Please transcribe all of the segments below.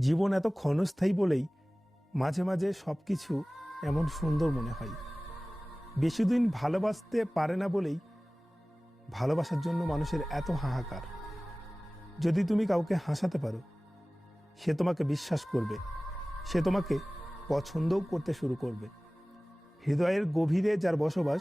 জীবন এত ক্ষণস্থায়ী বলেই মাঝে মাঝে সব কিছু এমন সুন্দর মনে হয়। বেশি দিন ভালোবাসতে পারে না বলেই ভালোবাসার জন্য মানুষের এত হাহাকার। যদি তুমি কাউকে হাসাতে পারো, সে তোমাকে বিশ্বাস করবে, সে তোমাকে পছন্দও করতে শুরু করবে। হৃদয়ের গভীরে যার বসবাস,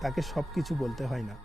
তাকে সব কিছু বলতে হয় না।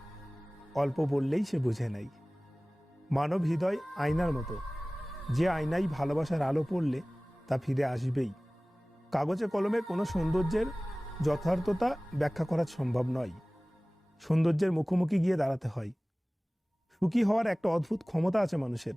অল্প বললেই সে বুঝে নেয়। মানব হৃদয় আয়নার মতো। যে আয়নাই ভালোবাসার আলো পড়লে তা ফিরে আসবেই। কাগজে কলমে কোনো সৌন্দর্যের যথার্থতা ব্যাখ্যা করা সম্ভব নয়। সৌন্দর্যের মুখোমুখি গিয়ে দাঁড়াতে হয়। সুখী হওয়ার একটা অদ্ভুত ক্ষমতা আছে মানুষের।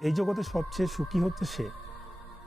এই জগতে সবচেয়ে সুখী হচ্ছে সে,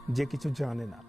যে কিছু জানে না।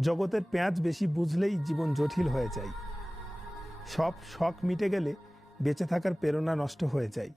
জগতের পেঁয়াজ বেশি বুঝলেই জীবন জটিল হয়ে যায়। সব শখ মিটে গেলে বেঁচে থাকার প্রেরণা নষ্ট হয়ে যায়।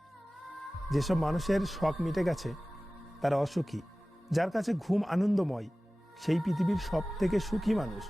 যেসব মানুষের শখ মিটে গেছে তারা অসুখী, যার কাছে ঘুম আনন্দময়। সেই পৃথিবীর সব থেকে সুখী মানুষ,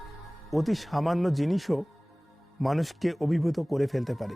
অতি সামান্য জিনিসও মানুষকে অভিভূত করে ফেলতে পারে।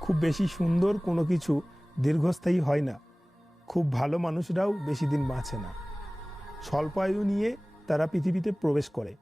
খুব বেশি সুন্দর কোনো কিছু দীর্ঘস্থায়ী হয় না। খুব ভালো মানুষরাও বেশি দিন বাঁচে না। স্বল্প আয়ু নিয়ে তারা পৃথিবীতে প্রবেশ করে।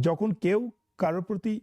যখন কেউ কারোর প্রতি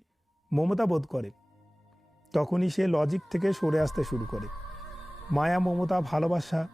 মমতা বোধ করে, তখনই সে লজিক থেকে সরে আসতে শুরু করে। মায়া, মমতা, ভালোবাসা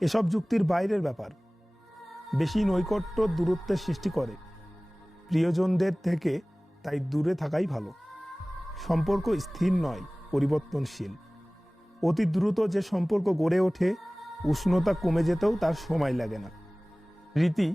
এসব যুক্তির বাইরের ব্যাপার। বেশি নৈকট্য দূরত্বের সৃষ্টি করে। প্রিয়জনদের থেকে তাই দূরে থাকাই ভালো। সম্পর্ক স্থির নয়, পরিবর্তনশীল। অতি দ্রুত যে সম্পর্ক গড়ে ওঠে, উষ্ণতা কমে যেতেও তার সময় লাগে না। রীতি,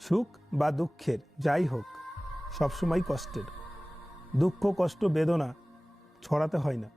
সুখ বা দুঃখের, যাই হোক, সবসময় কষ্টের। দুঃখ, কষ্ট, বেদনা ছড়াতে হয় না,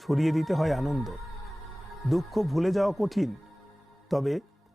ছড়িয়ে দিতে হয় আনন্দ। দুঃখ ভুলে যাওয়া কঠিন তবে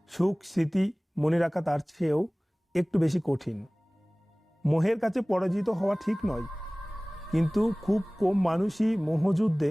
সুখ, স্মৃতি মনে রাখা তার চেয়েও একটু বেশি কঠিন। মোহের কাছে পরাজিত হওয়া ঠিক নয়, কিন্তু খুব কম মানুষই মোহযুদ্ধে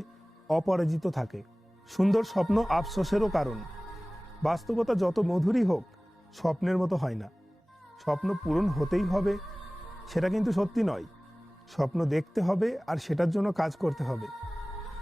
অপরাজিত থাকে। সুন্দর স্বপ্ন আফসোসেরও কারণ। বাস্তবতা যত মধুরই হোক, স্বপ্নের মতো হয় না। স্বপ্ন পূরণ হতেই হবে, সেটা কিন্তু সত্যি নয়। স্বপ্ন দেখতে হবে আর সেটার জন্য কাজ করতে হবে।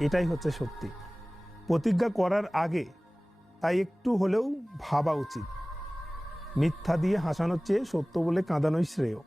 এটাই হচ্ছে সত্যি। প্রতিজ্ঞা করার আগে তাই একটু হলেও ভাবা উচিত। মিথ্যা দিয়ে হাসানোর চেয়ে সত্য বলে কাঁদানোই শ্রেয়।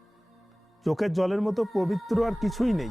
চোখের জলের মতো পবিত্র আর কিছুই নেই।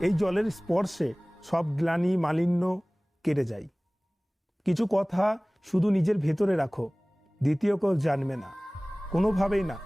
এই জলের স্পর্শে সব গ্লানি মালিন্য কেটে যায়। কিছু কথা শুধু নিজের ভেতরে রাখো, দ্বিতীয় কেউ জানবে না। কোনোভাবেই না।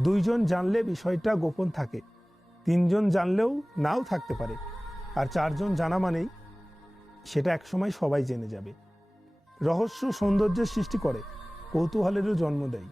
দুইজন জানলে বিষয়টা গোপন থাকে। তিনজন জানলেও নাও থাকতে পারে। আর চারজন জানা মানেই সেটা একসময় সবাই জেনে যাবে। রহস্য সৌন্দর্যের সৃষ্টি করে, কৌতূহলেরও জন্ম দেয়।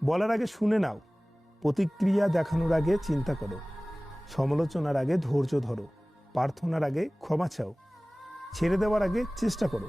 বলার আগে শুনে নাও, প্রতিক্রিয়া দেখানোর আগে চিন্তা করো, সমালোচনার আগে ধৈর্য ধরো, প্রার্থনার আগে ক্ষমা চাও, ছেড়ে দেওয়ার আগে চেষ্টা করো।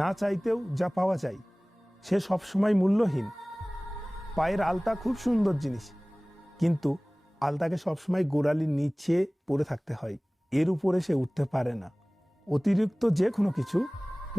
না চাইতেও যা পাওয়া যায়, সে সবসময় মূল্যহীন। পায়ের আলতা খুব সুন্দর জিনিস, কিন্তু আলতাকে সবসময় গোড়ালির নিচে পড়ে থাকতে হয়, এর উপরে সে উঠতে পারে না। অতিরিক্ত যে কোনো কিছু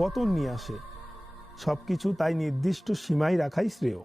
পতন নিয়ে আসে। সব কিছু তাই নির্দিষ্ট সীমায় রাখাই শ্রেয়।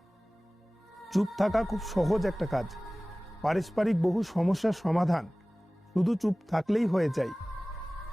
চুপ থাকা খুব সহজ একটা কাজ। পারস্পরিক বহু সমস্যার সমাধান শুধু চুপ থাকলেই হয়ে যায়।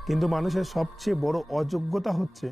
কিন্তু মানুষের সবচেয়ে বড় অযোগ্যতা হচ্ছে,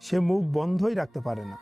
সে মুখ বন্ধই রাখতে পারে না।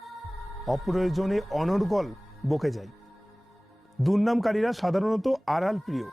অপ্রয়োজনে অনর্গল বকে যায়। দুর্নামকারীরা সাধারণত আড়াল প্রিয়।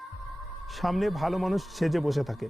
সামনে ভালো মানুষ সেজে বসে থাকে।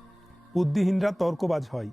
বুদ্ধিহীনরা তর্কবাজ হয়।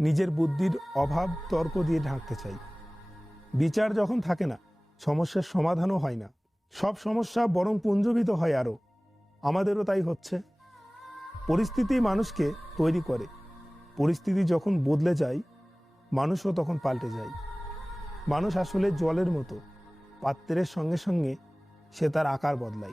নিজের বুদ্ধির অভাব তর্ক দিয়ে ঢাকতে চাই। বিচার যখন থাকে না, সমস্যার সমাধানও হয় না। সব সমস্যা বরং পুঞ্জবিত হয় আরও। আমাদেরও তাই হচ্ছে। পরিস্থিতি মানুষকে তৈরি করে। পরিস্থিতি যখন বদলে যায়, মানুষও তখন পাল্টে যায়। মানুষ আসলে জলের মতো। পাত্রের সঙ্গে সঙ্গে সে তার আকার বদলায়।